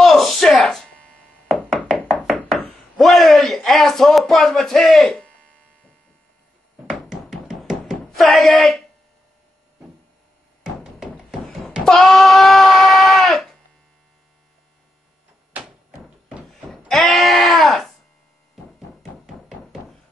Bullshit! Minute, you asshole! Brush my teeth! Faggot! Fuck! Ass!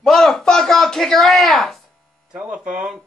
Motherfucker, I'll kick your ass! Telephone.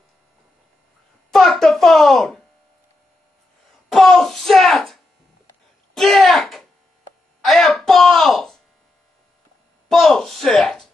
Bullshit!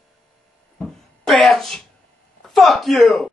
Bitch! Fuck you!